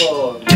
for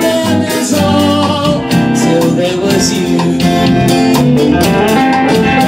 there was all till there was you.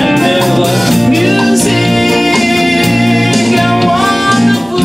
And there was music and wonderful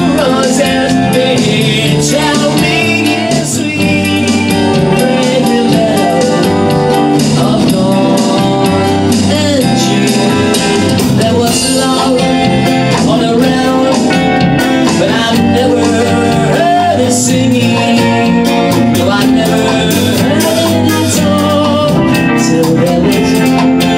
sweet of dawn and There was love all around, but I've never heard it singing.